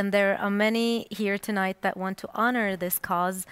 and there are many here tonight that want to honor this cause.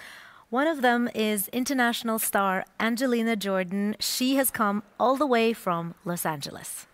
One of them is international star Angelina Jordan. She has come all the way from Los Angeles.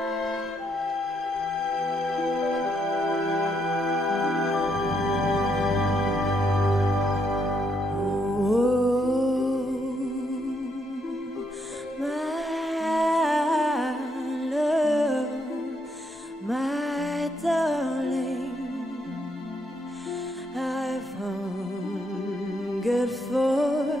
get for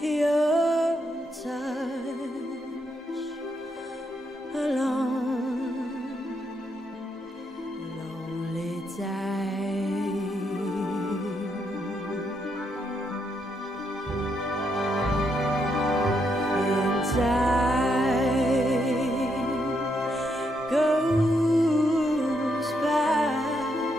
your touch.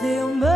teu mão.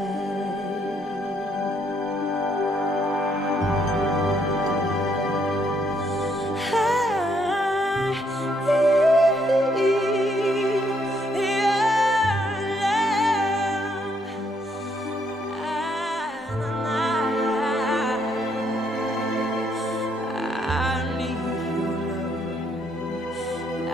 음.